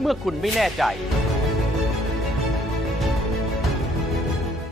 เมื่อคุณไม่แน่ใจ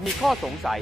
มีข้อสงสัย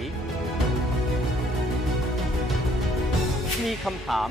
มีคำถาม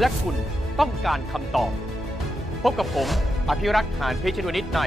และคุณต้องการคำตอบ พบกับผม อภิรักษ์หานเพชรวนิชใน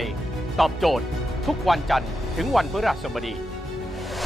ตอบโจทย์ ทุกวันจันทร์ถึงวันพฤหัสบดี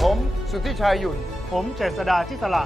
ผมสุทธิชัยหยุ่น ผมเจษดาทิสละ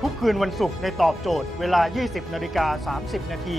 ทุกคืนวันศุกร์ในตอบโจทย์ เวลา 20 นาฬิกา 30 นาที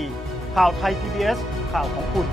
ข่าวไทย PBS ข่าวของคุณ